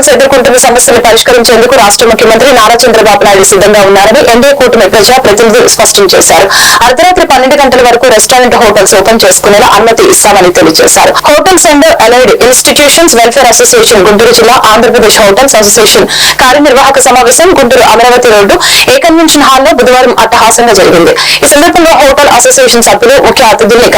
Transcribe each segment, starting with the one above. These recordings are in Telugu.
హోటల్స్ ఎదుర్కొంటున్న సమస్యలు పరిష్కరించేందుకు రాష్ట్ర ముఖ్యమంత్రి నారా చంద్రబాబు నాయుడు సిద్ధంగా ఉన్నారని ఎన్డీఏ కూటమి ప్రజాప్రతినిధులు స్పష్టం చేశారు. అర్ధరాత్రి పన్నెండు గంటల వరకు రెస్టారెంట్ హోటల్స్ ఓపెన్ చేసుకునేలా అనుమతి ఇస్తామని తెలియజేశారు. Hotels and allied institutions welfare association Guntur జిల్లా ఆంధ్రప్రదేశ్ హోటల్స్ అసోసియేషన్ కార్యనిర్వాహక సమావేశం Guntur Amaravati road A convention హాల్లో బుధవారం అట్టహాసంగా జరిగింది. ఈ సందర్భంగా హోటల్ అసోసియేషన్ సభ్యులు ముఖ్య అతిథుల్ని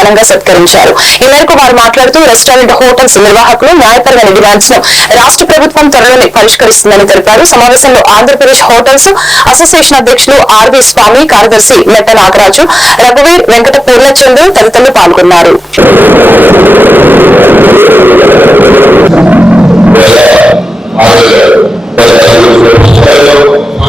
ఘనంగా సత్కరించారు. ఈ మేరకు వారు మాట్లాడుతూ రెస్టారెంట్ హోటల్స్ నిర్వాహకులు న్యాయపరమైన డిమాండ్స్ను రాష్ట్ర ప్రభుత్వం త్వరలోనే పరిష్కరిస్తుందని తెలిపారు. సమావేశంలో ఆంధ్రప్రదేశ్ హోటల్స్ అసోసియేషన్ అధ్యక్షులు ఆర్వి స్వామి కార్యదర్శి మెట్ట నాగరాజు రఘువీర్ వెంకట పూర్ణచంద్రు తదితరులు పాల్గొన్నారు.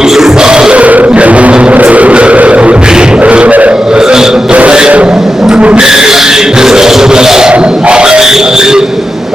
ఈ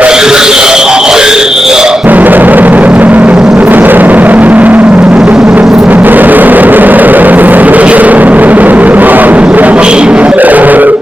ఒక హోమం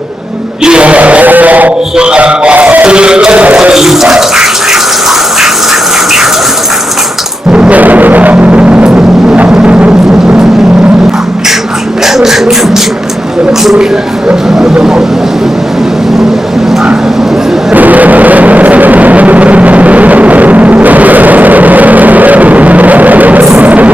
తీసుకోవడానికి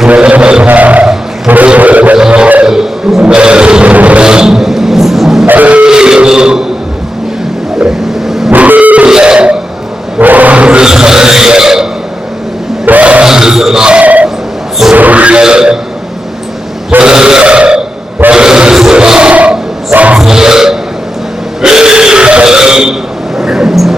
ముఖ్యంగా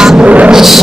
ఆంధ్రప్రదేశ్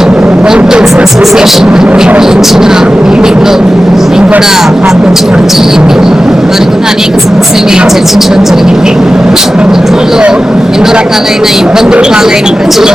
హోటల్స్ అసోసియేషన్ నిర్వహించిన మీటింగ్ నేను కూడా పాల్గొంచడం జరిగింది వారికి అనేక సమస్యల్ని చర్చించడం జరిగింది ప్రభుత్వంలో ఎన్నో రకాలైన ఇబ్బందులు పాలైన ప్రజలు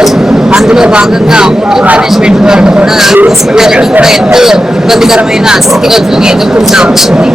అందులో భాగంగా హోటల్ మేనేజ్మెంట్ వాళ్ళు కూడా హాస్పిటాలిటీ కూడా ఎంతో ఇబ్బందికరమైన స్థితిగతులను ఎదుర్కొంటా వచ్చింది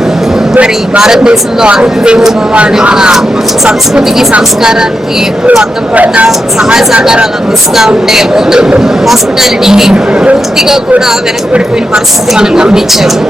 మరి భారతదేశంలో అతిథిదేవోభవ అనే మన సంస్కృతికి సంస్కారానికి ఎప్పుడు అర్థం పడతా సహాయ సహకారాలు అందిస్తూ ఉండే హోటల్ హాస్పిటాలిటీకి పూర్తిగా కూడా వెనకబడిపోయిన పరిస్థితి మనం గమనించాము.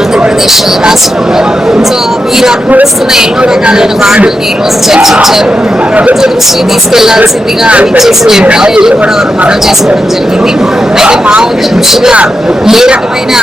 ఆంధ్రప్రదేశ్ రాష్ట్రంలో. సో మీరు అనుభవిస్తున్న ఎన్నో రకాలైన బాధల్ని ఈరోజు చర్చించారు. ప్రభుత్వ దృష్టికి తీసుకెళ్ళాల్సిందిగా ఇచ్చేసిన ఎమ్మెల్యేలు కూడా వారు మనవి చేసుకోవడం జరిగింది. అయితే మా వంతు దృష్టిగా ఏ రకమైన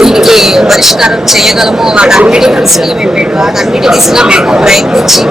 దీనికి పరిష్కారం చేయగలమో వాటన్నిటి దృష్టిగా మేము పెట్టు వాటన్నిటి దిశగా మేము ప్రయత్నించి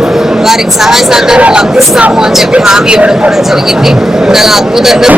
వారికి సహాయ సహకారాలు అందిస్తాము అని చెప్పి హామీ ఇవ్వడం కూడా జరిగింది. చాలా అద్భుతంగా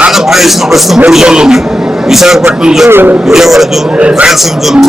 ఆంధ్రప్రదేశ్లో ప్రస్తుతం మూడు జోన్లు ఉన్నాయి Visakhapatnam zone Vijayawada zone Rayalaseema zone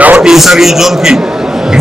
కాబట్టి ఈసారి ఈ జోన్ కి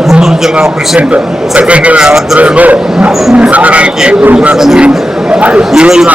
గుంటూరు జిల్లా ప్రెసిడెంట్ సెక్రటరీ ఆధ్వర్యంలో పెట్టడానికి రావడం జరిగింది ఈ రోజున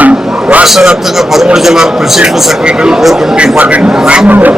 రాష్ట్ర వ్యాప్తంగా పదమూడు జిల్లాల ప్రెసిడెంట్ సెక్రటరీలు కోర్ కమిటీ ఇంపార్టెంట్ నాయకులు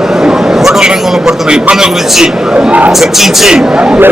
హోటల్ రంగంలో పడుతున్న ఇబ్బందుల గురించి చర్చించి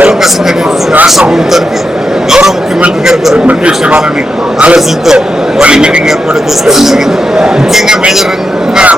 అవకాశంగా రాష్ట్ర ప్రభుత్వానికి గౌరవ ముఖ్యమంత్రి గారికి రికమెండేషన్ ఇవ్వాలని ఆలోచనతో వాళ్ళు మీటింగ్ ఏర్పాటు చేసుకోవడం జరిగింది ముఖ్యంగా మేజర్ రంగంగా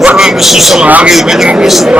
హోటల్ ఇండస్ట్రీస్ నాలుగైదు మేజర్ ఇండస్ట్రీ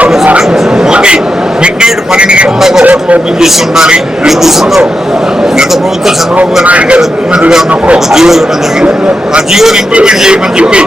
ఒకటి మిడ్ నైట్ పన్నెండు గంటల దాకా హోటల్ ఓపెన్ చేసి ఉండాలి. అనే ఉద్దేశంతో గత ప్రభుత్వం చంద్రబాబు నాయుడు గారు ముఖ్యమంత్రిగా ఉన్నప్పుడు ఒక జియో ఇవ్వడం జరిగింది. ఆ జియోని ఇంప్లిమెంట్ చేయమని చెప్పి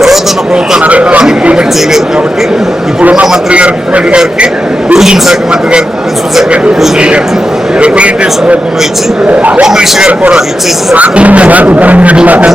తర్వాత ఉన్న ప్రభుత్వం నరేంద్ర ఇంప్లిమెంట్ చేయలేదు కాబట్టి ఇప్పుడున్న మంత్రి గారు ముఖ్యమంత్రి గారికి టూరిజం శాఖ మంత్రి గారికి ప్రిన్సిపల్ సెక్రటరీ టూరిజం గారికి రిప్రజెంటేషన్ రూపంలో ఇచ్చి హోమ్ మినిస్టర్ గారు కూడా ఇచ్చేసి రాత్రి రాత్రి పన్నెండు గంటల దాకా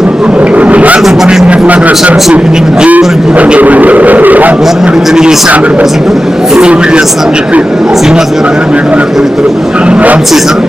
రాత్రి పన్నెండు గంటల దాకా రెస్టారెంట్స్ జీవోని ఇంప్లిమెంట్ చేయలేదు ఆ గవర్నమెంట్ తెలియజేసి హండ్రెడ్ పర్సెంట్ ఇంప్లిమెంట్ చేస్తానని చెప్పి శ్రీనివాస్ గారు ఆయన మేడం గారు ఇద్దరు ప్రామిస్ చేశారు.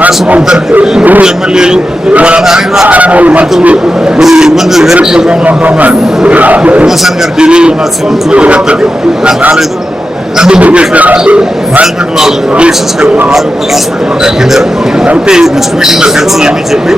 రాష్ట్ర ప్రభుత్వానికి మూడు ఎమ్మెల్యేలు వాళ్ళ వాళ్ళు మంత్రులు కొన్ని ఇబ్బందులు వేరే ప్రోగ్రామ్లో ఉంటున్నారు విమర్శన్ గారు ఢిల్లీలో ఉన్నారు ముఖ్యమంత్రి గారితో నాకు రాలేదు. అందుకు రిలేషన్స్ కాబట్టి నెక్స్ట్ మీటింగ్లో కలిసి ఇవన్నీ చెప్పి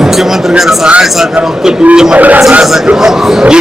ముఖ్యమంత్రి గారి సహాయ సహకారంతో టూరిజం సహాయ సహకారం ఈ